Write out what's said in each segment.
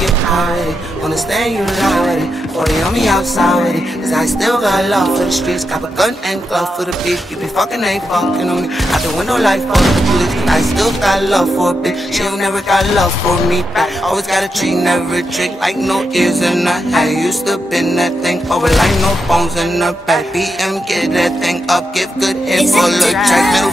get high with it. Understand you lie with it. 40 on me outside with it. Cause I still got love for the streets. Got a gun and glove for the beef. You be fucking ain't fucking on me. Out the window life for the police. I still got love for a bitch. She don't never got love for me back. Always got a treat, never trick. Like no ears in the head. Used to been that thing over like no bones in the back. BM, get that thing up. Give good info. Look, check middle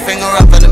finger up for the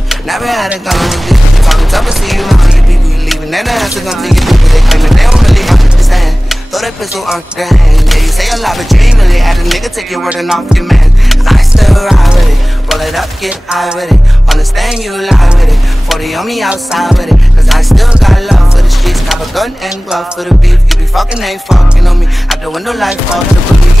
people. Never had a gun with this. Talking tough to see you on your people. You leaving. Then I have to come to your people. They claiming they don't really understand. Throw that pistol on the hand. Yeah, you say a lot, but you ain't really had a nigga take your word and off your man. I still ride with it. Roll it up, get high with it. Understand you lie with it. 40 on me outside with it. Cause I still got love for the streets. Got a gun and glove for the beef. You be fucking ain't fucking on me. Out the window fall to the police.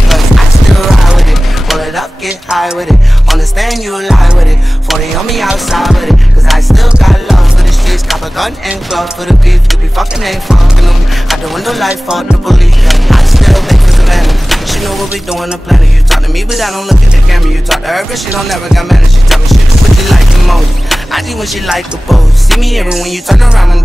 Cause I ride with it. Roll it up, get high with it. Understand you lie with it. 40 on me outside with it. Cause I still got love for the streets. Got a gun and glove for the beef. You be fucking ain't fucking on me. Out the window light to the police. I still make for Savannah. She know what we doing, the planet. You talk to me, but I don't look at the camera. You talk to her, but she don't never got mad. She tell me do what you like the most. I do when she like a pose. See me here when you turn around and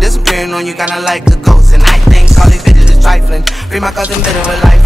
disappearing on you, kinda like a ghost. And I think all these bitches is trifling. Free my cousin, bit of a life.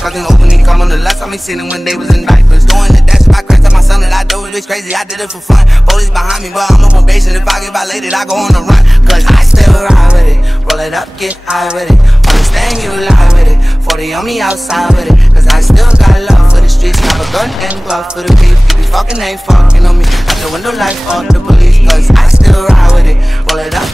And fucking with this cousin, come on the last time I seen him when they was in diapers. Doing the dash, I crash at my son that I do it, it's crazy. I did it for fun. Police behind me, but I'm on probation. If I get violated, I go on the run. Cause I still ride with it. Roll it up, get high with it. Understand you lie with it. 40 on me outside with it. Cause I still got love for the streets. Got a gun and glove for the beef. You be fucking ain't fucking on me. Out the window light, fuck the police. Cause I still ride with it. Roll it up,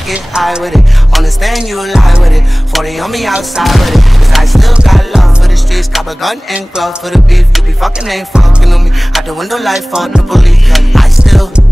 get high with it. Understand you lie with it. 40 on me outside with it. Cause I still got love for the streets. Got a gun and glove for the beef. You be fucking ain't fucking on me. Out the window light, fuck the police. I still.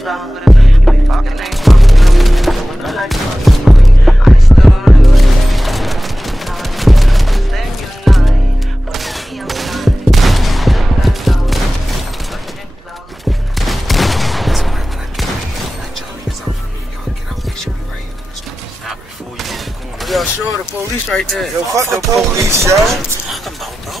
You get. Yo, sure, the police right there. Yo, fuck the police, yo. What you talking about, bro?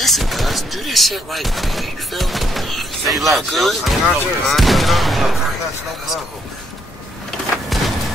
Listen, cuz, do this shit right, man. You feel me? Say less, yo. good? Say Not no good, man. That's no Let's go.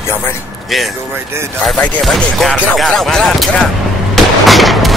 Y'all ready? Yeah. Go right there, All right, right there, right there. Go, get out, get out, get out, get out.